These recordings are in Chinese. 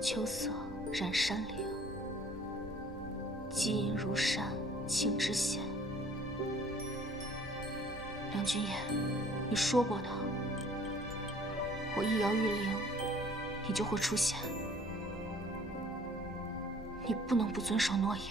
秋色染山岭，积阴如山青之险。梁君言，你说过的，我一摇玉铃，你就会出现。你不能不遵守诺言，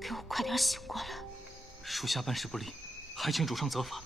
给我快点醒过来！属下办事不力，还请主上责罚。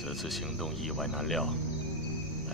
此次行动意外难料，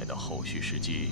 的后续时机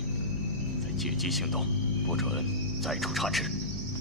再借机行动，不准再出差池。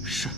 是。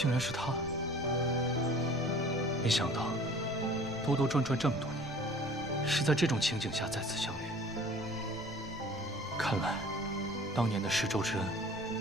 竟然是他！没想到兜兜转转这么多年，是在这种情景下再次相遇。看来，当年的施粥之恩，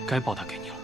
该报答给你了。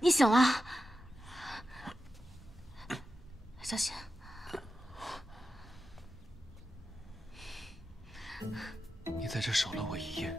你醒了。这守了我一夜？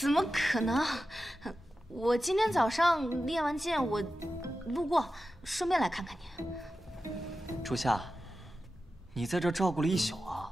怎么可能？我今天早上练完剑，我路过，顺便来看看你。初夏，你在这照顾了一宿啊？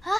啊！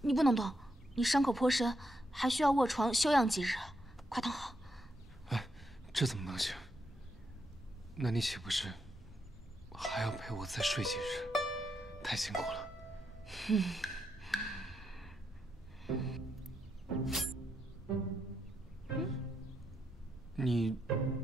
你不能动。你伤口颇深，还需要卧床休养几日，快躺好。哎，这怎么能行？那你岂不是还要陪我再睡几日？太辛苦了。嗯。你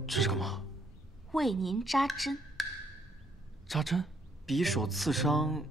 这是干嘛？为您扎针。扎针？匕首刺伤，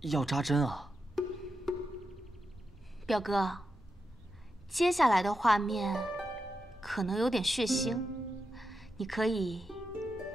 要扎针啊？表哥，接下来的画面可能有点血腥，你可以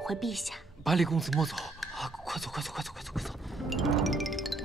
回陛下。百里公子莫走啊！快走，快走，快走，快走，快走！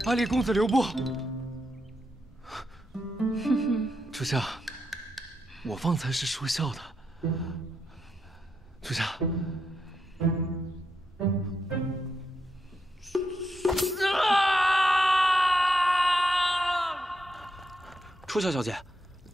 百里公子留步。初夏，我方才是说笑的。初夏。初夏小姐，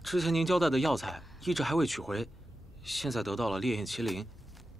之前您交代的药材一直还未取回，现在得到了烈焰麒麟，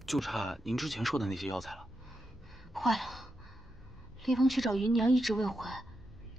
就差您之前说的那些药材了。坏了，烈风去找芸娘一直未回，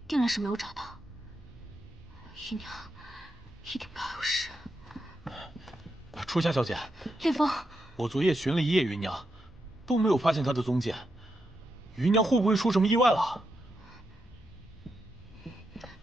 定然是没有找到。芸娘一定不要有事。初夏小姐，烈风，我昨夜寻了一夜芸娘，都没有发现她的踪迹。芸娘会不会出什么意外了？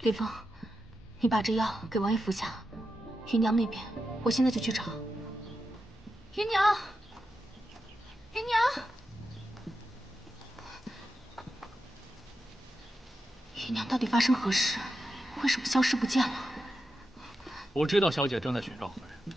烈风。你把这药给王爷服下，芸娘那边，我现在就去找。芸娘，芸娘，姨娘到底发生何事？为什么消失不见了？我知道小姐正在寻找何人。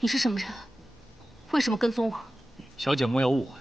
你是什么人？为什么跟踪我？小姐莫要误会，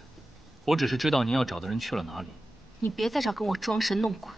我只是知道您要找的人去了哪里。你别在这跟我装神弄鬼。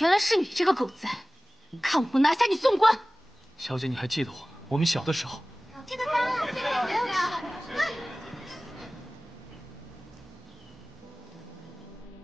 原来是你这个狗崽！看我拿下你宋官！小姐，你还记得我？我们小的时候。这个脏，这个也不要吃。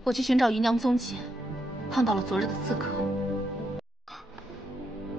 我去寻找姨娘踪迹，碰到了昨日的刺客。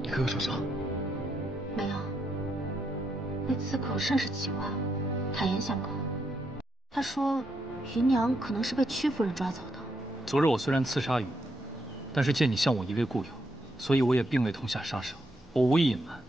你哥哥受伤？没有。那刺客甚是奇怪，坦言相告，他说姨娘可能是被屈夫人抓走的。昨日我虽然刺杀于。但是见你像我一位故友，所以我也并未痛下杀手。我无意隐瞒，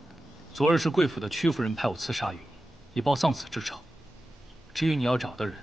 昨日是贵府的屈夫人派我刺杀于你，以报丧子之仇。至于你要找的人，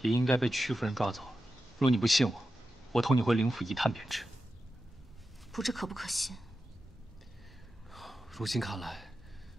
也应该被屈夫人抓走了。若你不信我，我同你回灵府一探便知。不知可不可信？如今看来，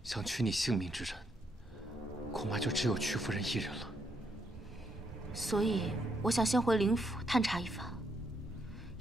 想取你性命之人，恐怕就只有屈夫人一人了。所以，我想先回灵府探查一番。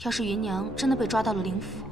要是芸娘真的被抓到了灵府，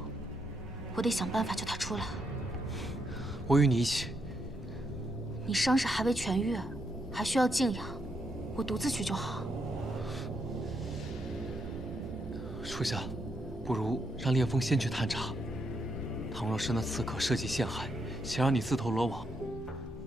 我得想办法救他出来。我与你一起。你伤势还未痊愈，还需要静养，我独自去就好。初夏，不如让烈风先去探查。倘若是那刺客设计陷害，想让你自投罗网，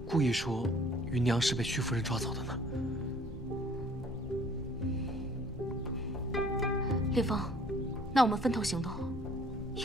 故意说芸娘是被屈夫人抓走的呢？烈风，那我们分头行动。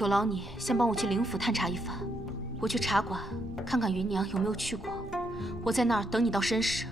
有劳你先帮我去灵府探查一番，我去茶馆看看芸娘有没有去过。我在那儿等你到申时，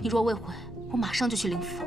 你若未回，我马上就去灵府。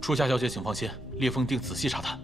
初夏小姐，请放心，烈风定仔细查探。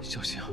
小心啊！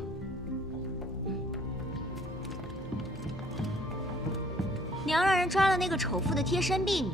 娘让人抓了那个丑妇的贴身婢女，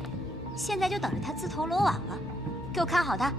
现在就等着她自投罗网了。给我看好他。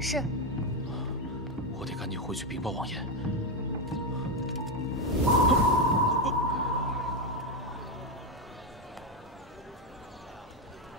是。我得赶紧回去禀报王爷。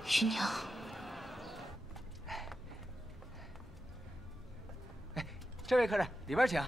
芸娘，哎，这位客人，里边请。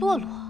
洛洛，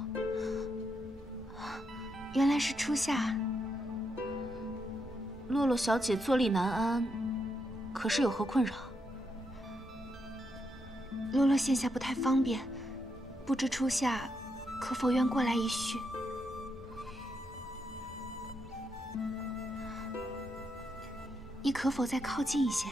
原来是初夏。洛洛小姐坐立难安，可是有何困扰？洛洛现下不太方便，不知初夏可否愿过来一叙？你可否再靠近一些？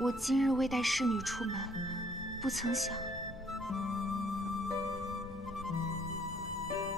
我今日未带侍女出门，不曾想。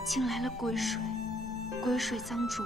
竟来了鬼水，鬼水脏浊，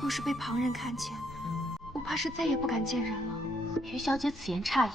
若是被旁人看见，我怕是再也不敢见人了。于小姐此言差矣，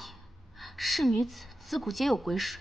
是女子自古皆有鬼水，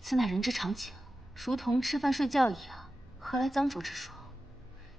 此乃人之常情，如同吃饭睡觉一样，何来脏浊之说？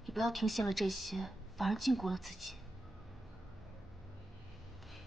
你不要听信了这些，反而禁锢了自己。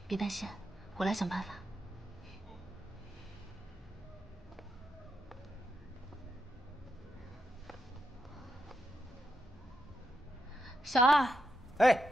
别担心，我来想办法。小二，哎，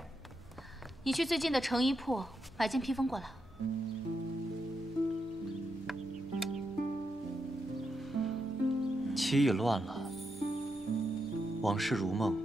你去最近的成衣铺买件披风过来。棋已乱了，往事如梦，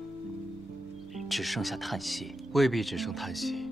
只剩下叹息。未必只剩叹息，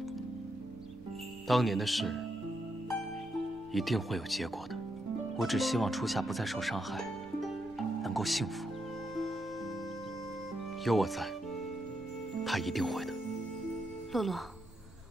当年的事一定会有结果的。我只希望初夏不再受伤害，能够幸福。有我在。他一定会的，洛洛，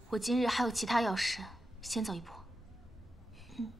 我今日还有其他要事，先走一步。嗯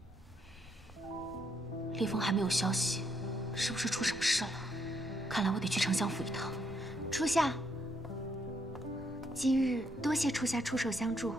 烈风还没有消息，是不是出什么事了？看来我得去丞相府一趟。初夏，今日多谢初夏出手相助，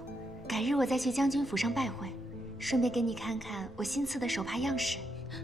改日我再去将军府上拜会，顺便给你看看我新赐的手帕样式。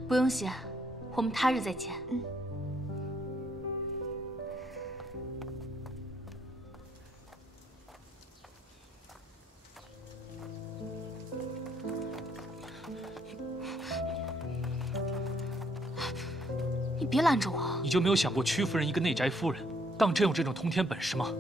不用谢，我们他日再见。嗯。就没有想过屈夫人一个内宅夫人，当真有这种通天本事吗？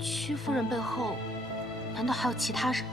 屈夫人背后，难道还有其他人？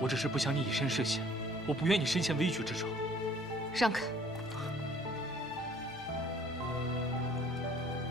我只是不想你以身涉险，我不愿你身陷危局之中。让开！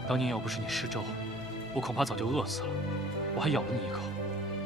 当年要不是你施粥，我恐怕早就饿死了。我还咬了你一口。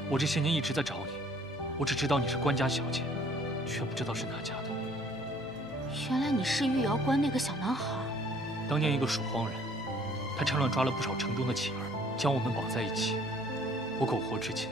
我这些年一直在找你，我只知道你是官家小姐，却不知道是哪家的。原来你是御瑶关那个小男孩。当年一个蜀荒人，他趁乱抓了不少城中的乞儿，将我们绑在一起。我苟活至今，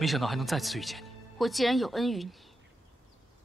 没想到还能再次遇见你。我既然有恩于你，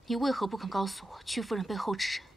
你为何不肯告诉我屈夫人背后之人？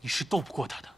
你是斗不过他的，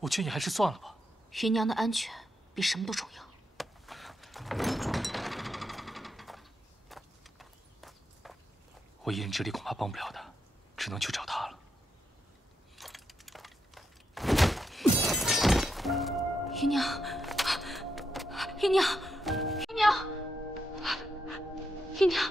我劝你还是算了吧。芸娘的安全比什么都重要。我一人之力恐怕帮不了他，只能去找他了。芸娘，芸娘，芸娘，芸娘，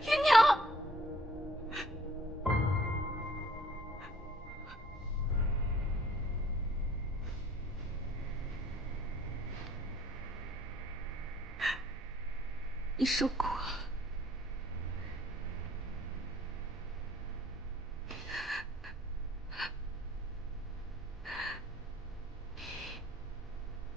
芸娘。你受苦了。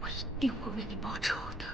我一定会为你报仇的。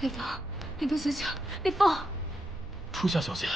林峰，林峰醒醒，林峰，初夏小姐，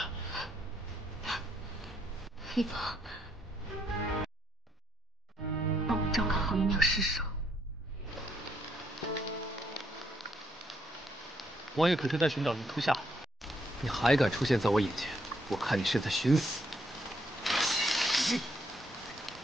林峰，帮我照看好芸娘尸首。王爷可是在寻找林初夏？你还敢出现在我眼前？我看你是在寻死。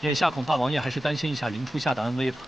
眼下恐怕王爷还是担心一下林初夏的安危吧。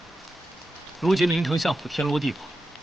如今林丞相府天罗地网，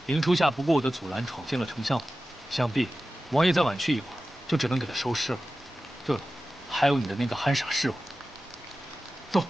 林初夏不顾我的阻拦闯进了丞相府，想必王爷再晚去一会儿，就只能给他收尸了。对了，还有你的那个憨傻侍卫。走。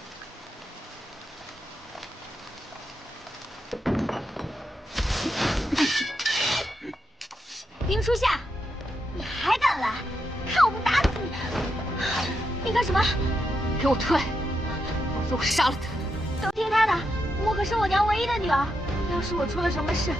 出了什么事，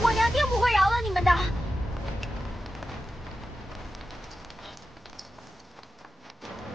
我娘定不会饶了你们的。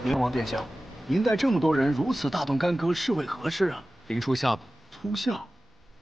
明王殿下，您带这么多人如此大动干戈，是为何事啊？林初夏吧。初夏，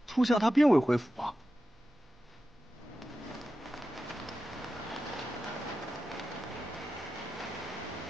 初夏他便未回府啊。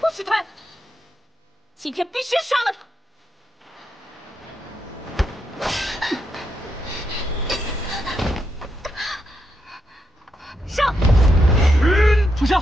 不许退！今天必须杀了他！上！初夏，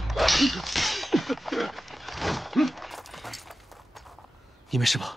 你没事吧？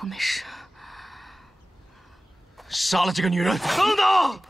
我没事。杀了这个女人！等等！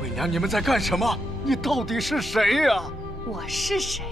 惠娘，你们在干什么？你到底是谁呀？我是谁？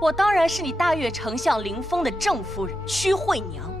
我当然是你大越丞相林峰的正夫人屈惠娘，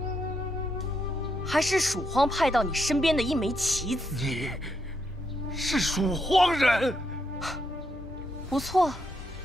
还是蜀荒派到你身边的一枚棋子。你是蜀荒人？不错，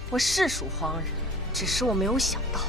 我是蜀荒人，只是我没有想到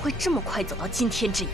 会这么快走到今天这一步。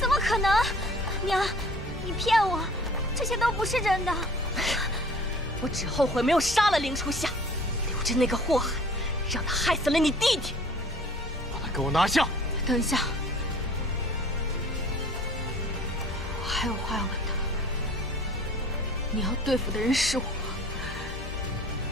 怎么可能？娘，你骗我，这些都不是真的。我只后悔没有杀了林初夏，留着那个祸害，让他害死了你弟弟。把他给我拿下！等一下，我还有话要问他。你要对付的人是我，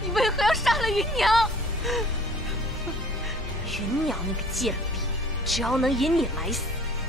你为何要杀了芸娘？芸娘那个贱婢，只要能引你来死，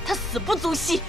她死不足惜。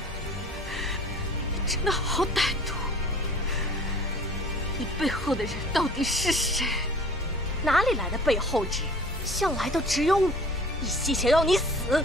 你真的好歹毒！你背后的人到底是谁？哪里来的背后之人？向来都只有我，一心想要你死。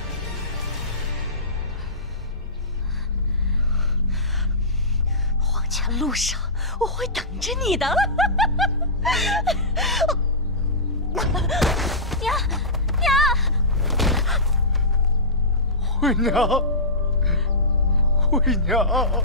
会等着你的了。娘，娘，惠娘，惠娘。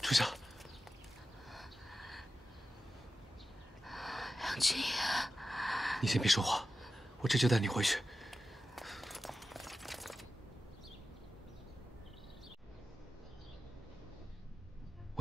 初夏，梁君言，你先别说话，我这就带你回去。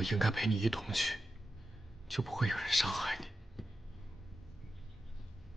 我应该陪你一同去，就不会有人伤害你。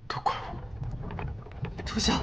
都怪我。初夏，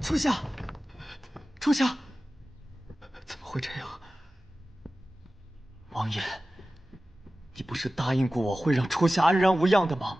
初夏，初夏，怎么会这样？王爷，你不是答应过我会让初夏安然无恙的吗？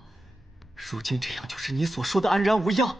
如今这样就是你所说的安然无恙。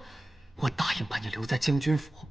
我答应把你留在将军府，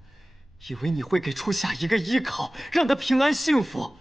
以为你会给初夏一个依靠，让她平安幸福。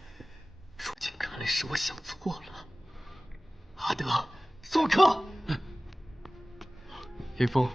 如今看来是我想错了。阿德，送客。林峰，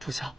初夏，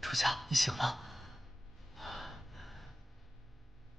初夏，你醒了。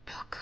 表哥，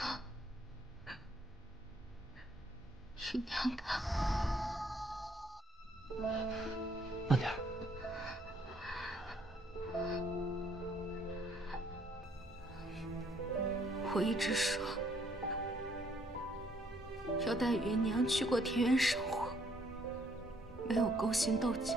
云娘她，慢点。我一直说要带云娘去过田园生活，没有勾心斗角，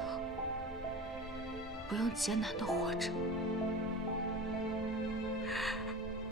不用艰难的活着。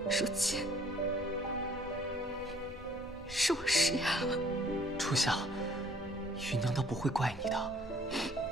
如今是我失言了。初夏，云娘她不会怪你的，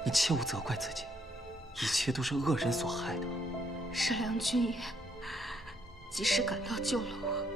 你切勿责怪自己，一切都是恶人所害的。是梁君也及时赶到救了我，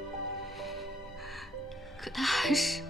可他还是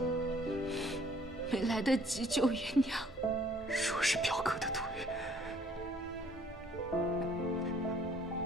没来得及救云娘。若是表哥的腿，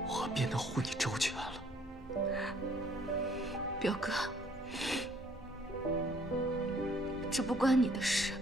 我便能护你周全了。表哥，这不关你的事，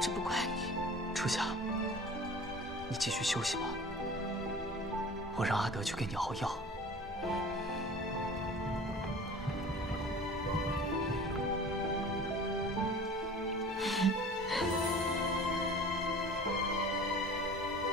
这不怪你。初夏，你继续休息吧，我让阿德去给你熬药。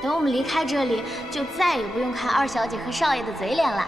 等我们离开这里，就再也不用看二小姐和少爷的嘴脸了。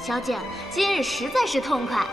小姐，今日实在是痛快。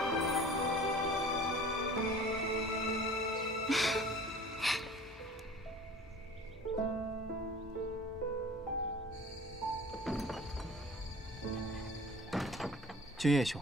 君夜兄，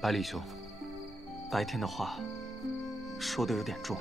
百里兄，白天的话说的有点重，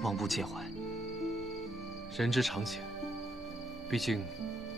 望不介怀。人之常情，毕竟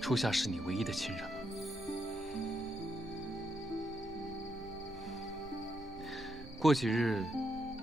初夏是你唯一的亲人。过几日，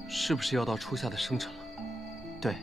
是不是要到初夏的生辰了？对。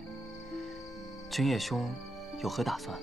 君夜兄有何打算？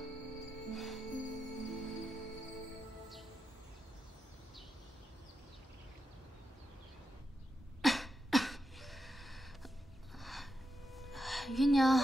姨娘，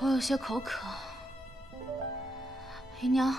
我有些口渴。姨娘，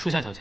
初夏小姐，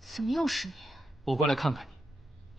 怎么又是你？我过来看看你，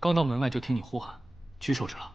刚到门外就听你呼喊，举手之劳。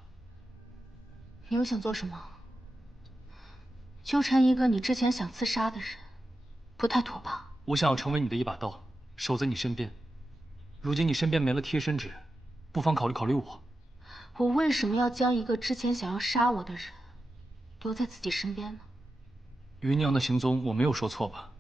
你又想做什么？纠缠一个你之前想刺杀的人，不太妥吧？我想要成为你的一把刀，守在你身边。如今你身边没了贴身之人，不妨考虑考虑我。我为什么要将一个之前想要杀我的人留在自己身边呢？云娘的行踪我没有说错吧？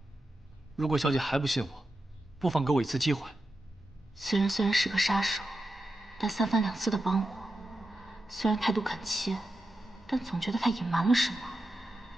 如果小姐还不信我，不妨给我一次机会。此人虽然是个杀手，但三番两次的帮我，虽然态度恳切，但总觉得他隐瞒了什么。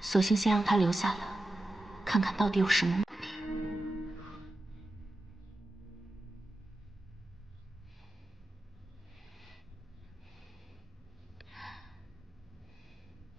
索性先让他留下来，看看到底有什么目的。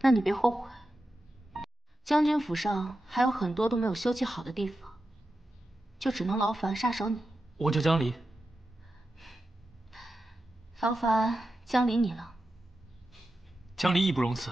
那你别后悔。将军府上还有很多都没有修葺好的地方，就只能劳烦杀手你。我叫江离，劳烦江离你了。江离义不容辞。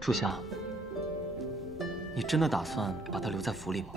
初夏，你真的打算把他留在府里吗？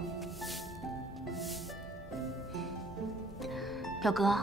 表哥，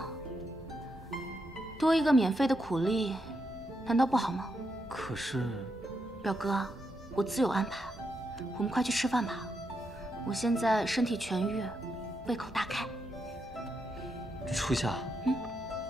多一个免费的苦力，难道不好吗？可是，表哥，我自有安排。我们快去吃饭吧，我现在身体痊愈，胃口大开。初夏，嗯，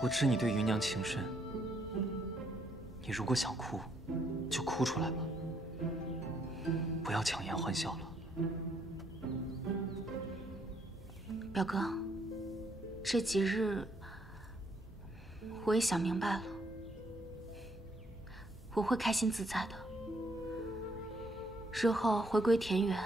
我知你对芸娘情深，你如果想哭，就哭出来吧，不要强颜欢笑了。表哥，这几日我也想明白了，我会开心自在的。日后回归田园，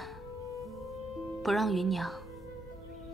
不让芸娘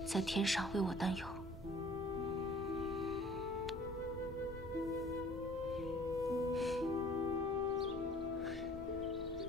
在天上为我担忧。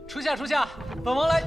初夏，初夏，本王来。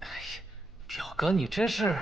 哎呀，表哥，你真是……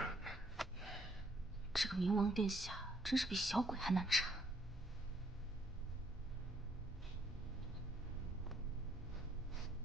这个冥王殿下真是比小鬼还难缠。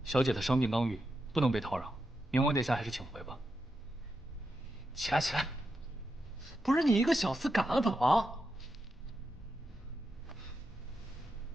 小姐的伤病刚愈，不能被叨扰。冥王殿下还是请回吧。起来，起来！不是你一个小厮赶了本王？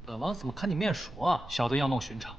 本王怎么看你面熟啊？小的样貌寻常，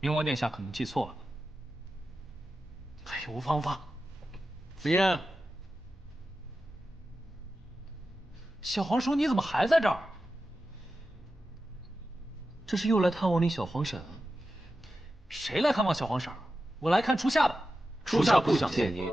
冥王殿下可能记错了。哎，无妨无妨。紫嫣，小黄叔，你怎么还在这儿？这是又来探望你小黄婶？谁来看望小黄婶？我来看初夏的。初夏不想见您。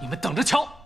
你们等着瞧！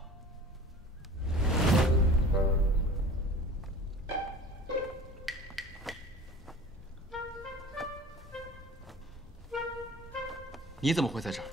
你怎么会在这儿？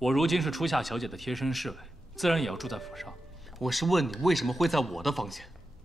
我如今是初夏小姐的贴身侍卫，自然也要住在府上。我是问你为什么会在我的房间？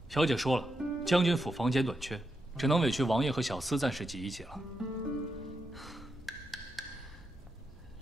小姐说了，将军府房间短缺，只能委屈王爷和小厮暂时挤一挤了。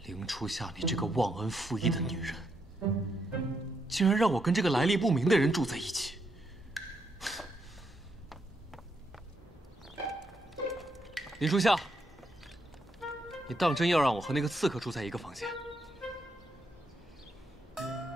林初夏，你这个忘恩负义的女人，竟然让我跟这个来历不明的人住在一起！林初夏，你当真要让我和那个刺客住在一个房间？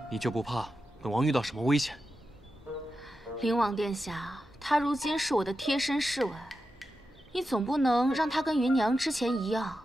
你就不怕本王遇到什么危险？灵王殿下，他如今是我的贴身侍卫，你总不能让他跟芸娘之前一样，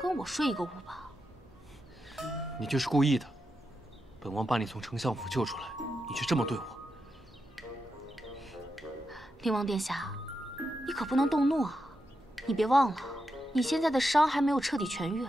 跟我睡一个屋吧？你就是故意的。本王把你从丞相府救出来，你却这么对我。灵王殿下，你可不能动怒啊！你别忘了，你现在的伤还没有彻底痊愈，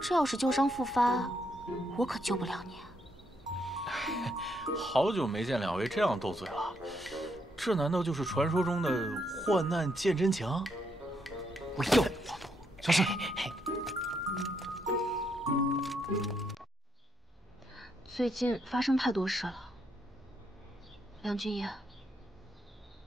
这要是旧伤复发，我可救不了你。好久没见两位这样斗嘴了，这难道就是传说中的患难见真情？我要小心。最近发生太多事了，梁君夜，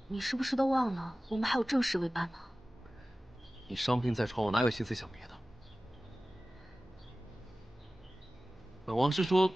你是不是都忘了我们还有正事未办呢？你伤病在床，我哪有心思想别的？本王是说。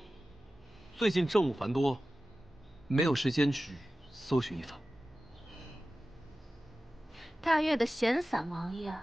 最近政务繁多，没有时间去搜寻一番。大越的闲散王爷，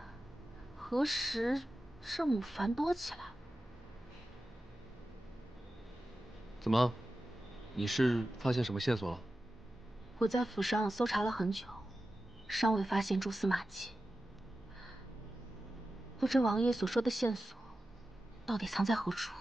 何时政务繁多起来？怎么，你是发现什么线索了？我在府上搜查了很久，尚未发现蛛丝马迹。不知王爷所说的线索，到底藏在何处？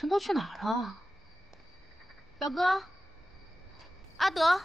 人都去哪儿了？表哥，阿德，啊！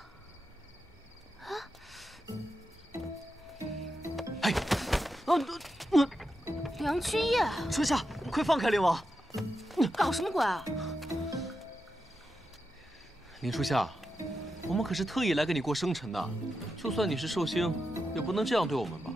哎，啊，我梁君夜，初夏，快放开灵王！搞什么鬼啊？林初夏，我们可是特意来跟你过生辰的，就算你是寿星，也不能这样对我们吧？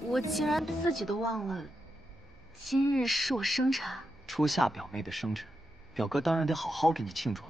我竟然自己都忘了，今日是我生辰。初夏表妹的生辰，表哥当然得好好给你庆祝了。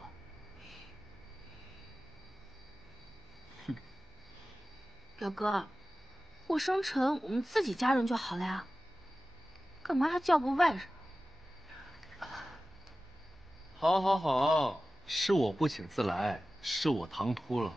哼，表哥，过生辰我们自己家人就好了呀，干嘛还叫个外人？好，好，好，是我不请自来，是我唐突了。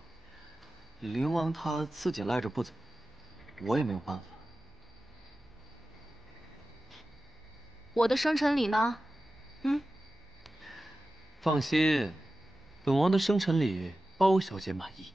灵王他自己赖着不走，我也没有办法。我的生辰礼呢？嗯？放心，本王的生辰礼包小姐满意。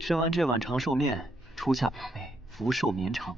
吃完这碗长寿面，初夏表妹福寿绵长。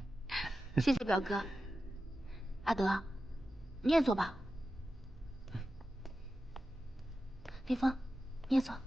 谢谢表哥。阿德，你也坐吧。林峰，你也坐。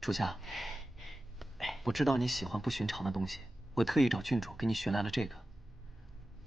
初夏，我知道你喜欢不寻常的东西，我特意找郡主给你寻来了这个，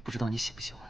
不知道你喜不喜欢？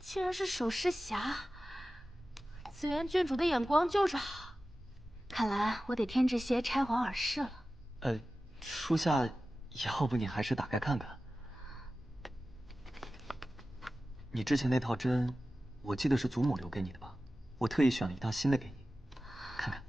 竟然是首饰匣，紫园郡主的眼光就是好，看来我得添置些钗环耳饰了。呃，初夏，要不你还是打开看看。你之前那套针，我记得是祖母留给你的吧？我特意选了一套新的给你，看看。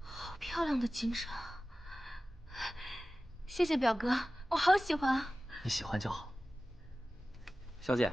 好漂亮的金针，谢谢表哥，我好喜欢。你喜欢就好。小姐，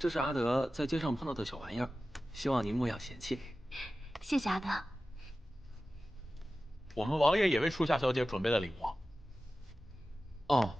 这是阿德在街上碰到的小玩意儿，希望您莫要嫌弃。谢谢阿德。我们王爷也为初夏小姐准备了礼物。哦，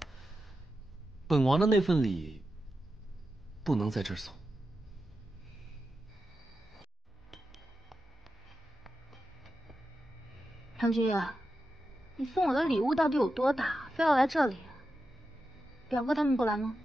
本王的那份礼不能在这儿送。唐君，你送我的礼物到底有多大，非要来这里？表哥他们不来吗？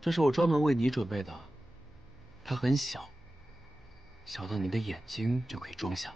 这是我专门为你准备的，它很小，小到你的眼睛就可以装下。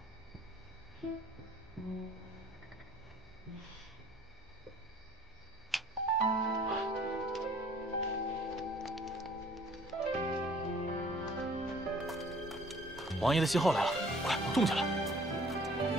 王爷的信号来了，快动起来！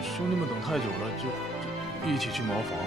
兄弟们等太久了，就就一起去茅房了。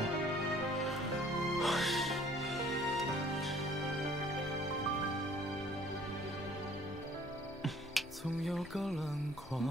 总有个轮廓，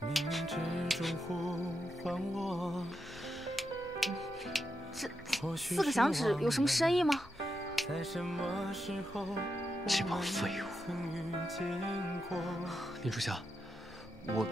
冥冥之中呼唤我。这四个响指有什么深意吗？这帮废物！林初夏，我。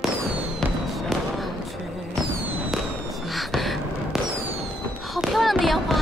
好漂亮的烟花！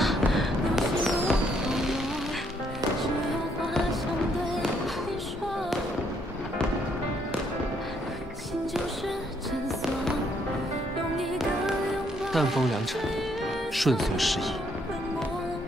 顺遂时宜。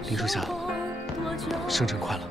林初夏，生辰快乐！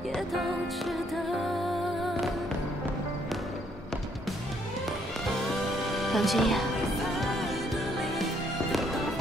梁君夜。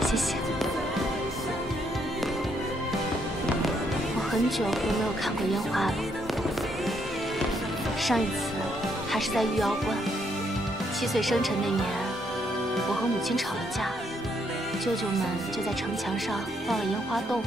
谢谢。我很久都没有看过烟花了，上一次还是在玉瑶关。七岁生辰那年，我和母亲吵了架，舅舅们就在城墙上放了烟花洞。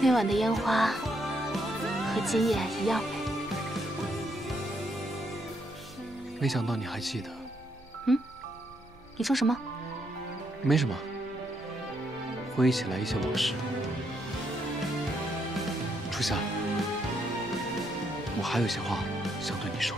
那晚的烟花和今夜一样美。没想到你还记得。嗯你说什么？没什么，回忆起来一些往事。初夏，我还有些话想对你说。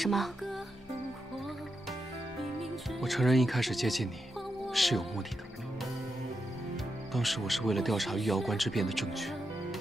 什么？我承认一开始接近你是有目的的。当时我是为了调查玉瑶关之变的证据。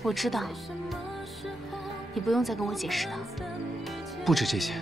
我知道，你不用再跟我解释了。不止这些。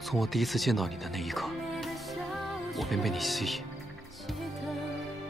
从我第一次见到你的那一刻，我便被你吸引。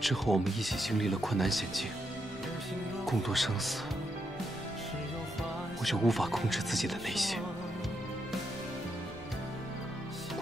之后我们一起经历了困难险境，共度生死，我就无法控制自己的内心。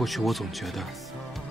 过去我总觉得，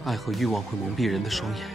爱和欲望会蒙蔽人的双眼，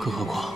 更何况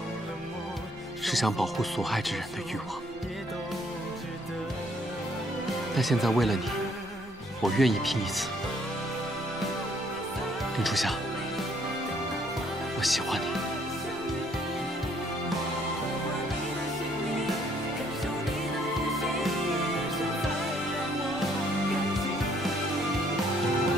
是想保护所爱之人的欲望。但现在为了你。我愿意拼一次，林初夏，我喜欢你。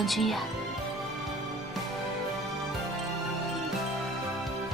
梁君夜，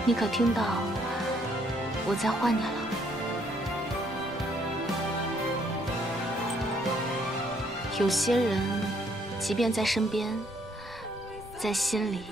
你可听到我在唤你了？有些人，即便在身边，在心里，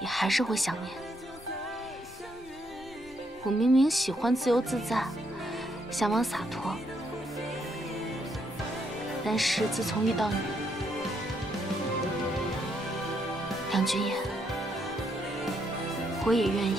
也还是会想念。我明明喜欢自由自在，向往洒脱，但是自从遇到你，梁君言，我也愿意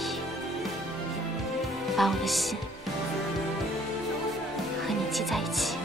把我的心和你系在一起。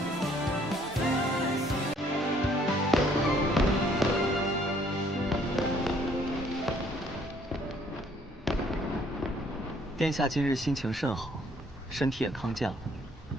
殿下今日心情甚好，身体也康健了，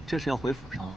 这是要回府上了。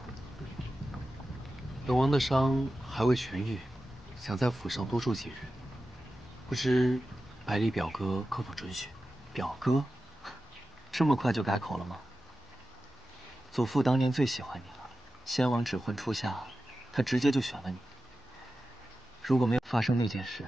本王的伤还未痊愈，想在府上多住几日。不知百里表哥可否准许？表哥，这么快就改口了吗？祖父当年最喜欢你了，先王指婚初夏，他直接就选了你。如果没有发生那件事，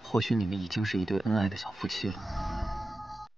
或许你们已经是一对恩爱的小夫妻了。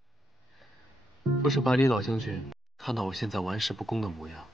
若是百里老将军看到我现在玩世不恭的模样，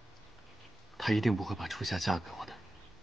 他一定不会把初夏嫁给我的。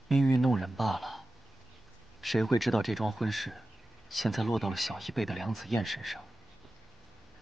命运弄人罢了，谁会知道这桩婚事现在落到了小一辈的梁子燕身上？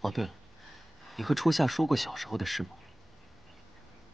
哦，对了，你和初夏说过小时候的事吗？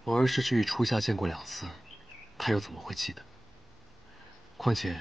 我儿时只与初夏见过两次，他又怎么会记得？况且，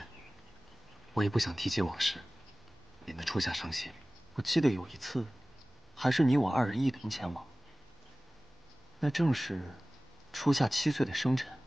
我也不想提及往事，免得初夏伤心。我记得有一次。还是你我二人一同前往，那正是初夏七岁的生辰。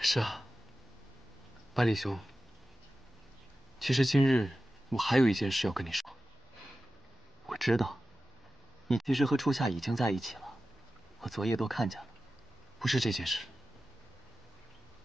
是啊，百里兄。其实今日我还有一件事要跟你说。我知道，你其实和初夏已经在一起了，我昨夜都看见了。不是这件事，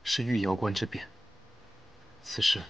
是玉瑶关之变。此事，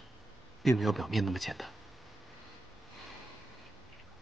并没有表面那么简单。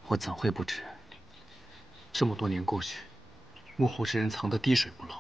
我怎会不知？这么多年过去，幕后之人藏得滴水不漏。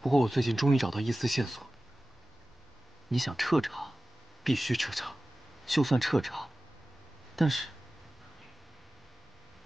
不过我最近终于找到一丝线索。你想彻查？必须彻查。就算彻查，但是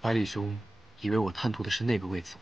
百里兄以为我贪图的是那个位子。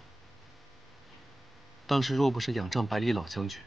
当时若不是仰仗百里老将军，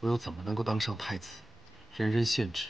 我又怎么能够当上太子？人人羡之，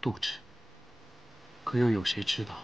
妒之。可又有谁知道？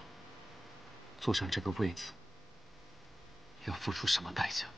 坐上这个位子，要付出什么代价？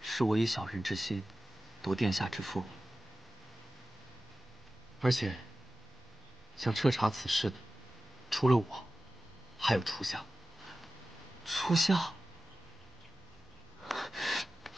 是我以小人之心夺殿下之腹。而且，想彻查此事的，除了我，还有初夏。初夏，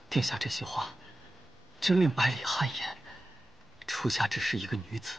殿下这些话，真令百里汗颜。初夏只是一个女子。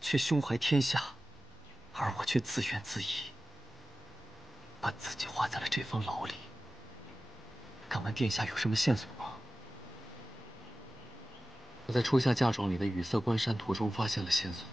却胸怀天下，而我却自怨自艾，把自己画在了这方牢里。敢问殿下有什么线索吗？我在初夏嫁妆里的雨色关山图中发现了线索，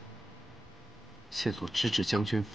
线索直指将军府。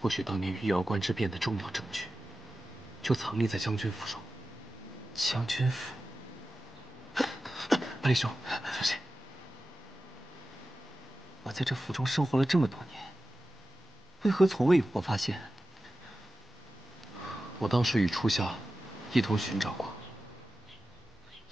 或许当年玉瑶关之变的重要证据，就藏匿在将军府中。将军府，百里兄，小心。我在这府中生活了这么多年，为何从未有过发现？我当时与初夏一同寻找过，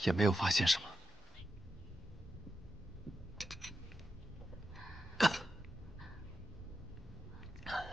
也没有发现什么。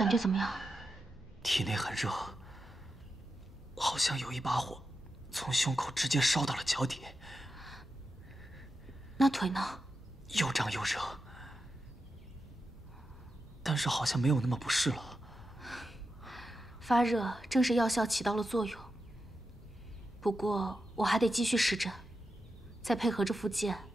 感觉怎么样？体内很热，好像有一把火从胸口直接烧到了脚底。那腿呢？又胀又热。但是好像没有那么不适了。发热正是药效起到了作用。不过我还得继续施针，再配合着复健，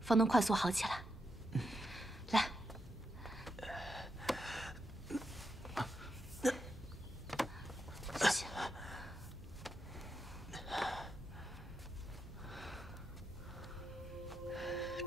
方能快速好起来。来，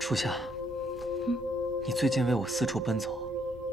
初夏，嗯你最近为我四处奔走。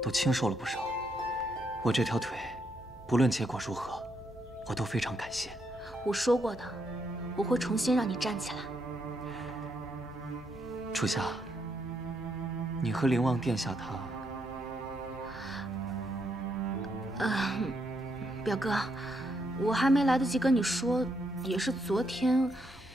都清瘦了不少，我这条腿，不论结果如何，我都非常感谢。我说过的，我会重新让你站起来。初夏，你和灵王殿下他……呃，表哥，我还没来得及跟你说，也是昨天。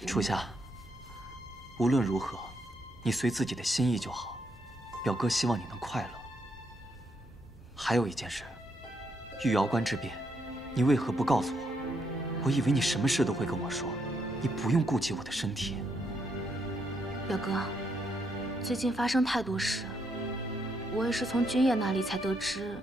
初夏，无论如何，你随自己的心意就好。表哥希望你能快乐。还有一件事，玉瑶关之变，你为何不告诉我？我以为你什么事都会跟我说，你不用顾及我的身体。表哥，最近发生太多事，我也是从君夜那里才得知，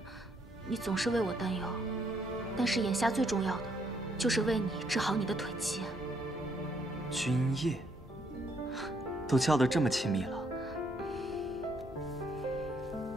你总是为我担忧。但是眼下最重要的，就是为你治好你的腿疾。君夜，都叫得这么亲密了。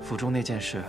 府中那件事，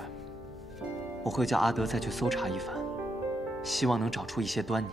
我会叫阿德再去搜查一番，希望能找出一些端倪。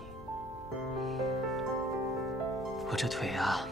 我这腿啊，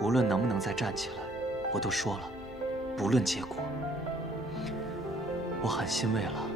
无论能不能再站起来，我都说了，不论结果，我很欣慰了，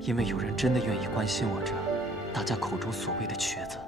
因为有人真的愿意关心我这大家口中所谓的瘸子。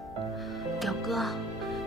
表哥，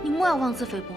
你莫要妄自菲薄。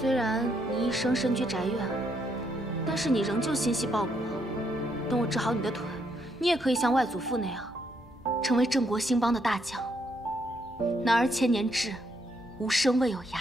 虽然你一生身居宅院。但是你仍旧心系报国，等我治好你的腿，你也可以像外祖父那样，成为郑国兴邦的大将。男儿千年志，无生未有涯。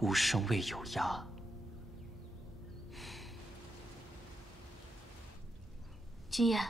无生未有涯。君夜，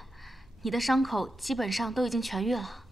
你的伤口基本上都已经痊愈了。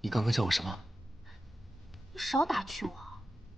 你刚刚叫我什么？你少打趣我。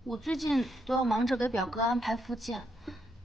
我最近都要忙着给表哥安排复健，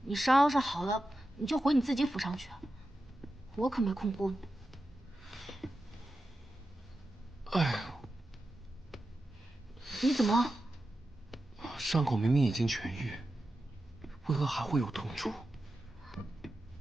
你伤要是好了，你就回你自己府上去，我可没空顾你。哎呦，你怎么？伤口明明已经痊愈，为何还会有痛处？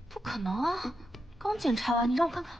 不可能啊！刚检查完，你让我看看。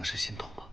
能是心痛吧。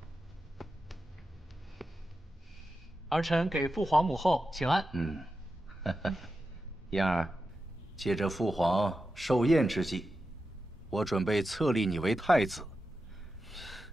儿臣给父皇母后请安。嗯，燕儿，借着父皇寿宴之际，我准备册立你为太子。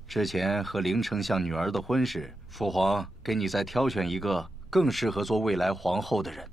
之前和凌丞相女儿的婚事，父皇给你再挑选一个更适合做未来皇后的人。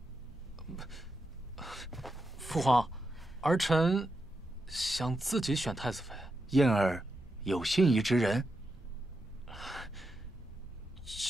父皇，儿臣想自己选太子妃。燕儿有心仪之人。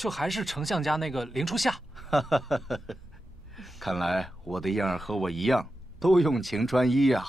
就还是丞相家那个林初夏。看来我的燕儿和我一样，都用情专一呀。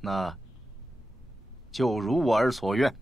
那就如我儿所愿。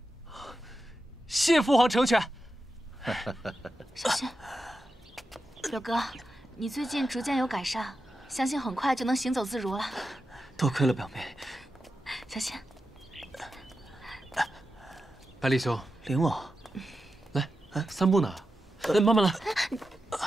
谢父皇成全。小心，表哥，你最近逐渐有改善，相信很快就能行走自如了。多亏了表妹。小心。百里兄，灵王，来，散步呢。哎，慢慢来，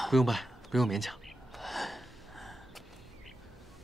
不用拜，不用勉强。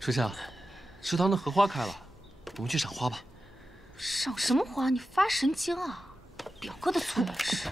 初夏，池塘的荷花开了，我们去赏花吧。赏什么花？你发神经啊！表哥的粗本事。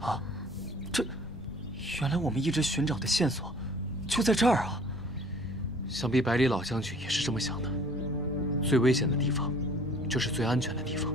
啊，这，原来我们一直寻找的线索，就在这儿啊！想必百里老将军也是这么想的。最危险的地方，就是最安全的地方。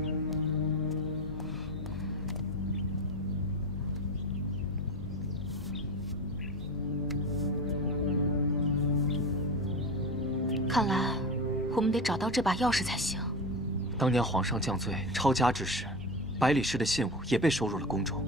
找到这把钥匙才行。当年皇上降罪抄家之时，百里氏的信物也被收入了宫中。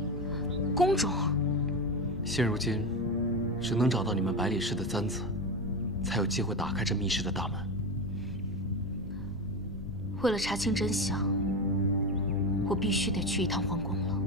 宫中。现如今，只能找到你们百里氏的簪子，才有机会打开这密室的大门。为了查清真相，我必须得去一趟皇宫了。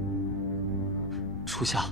初夏，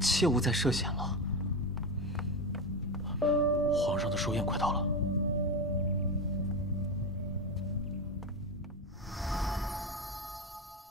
切勿再涉险了。皇上的寿宴快到了。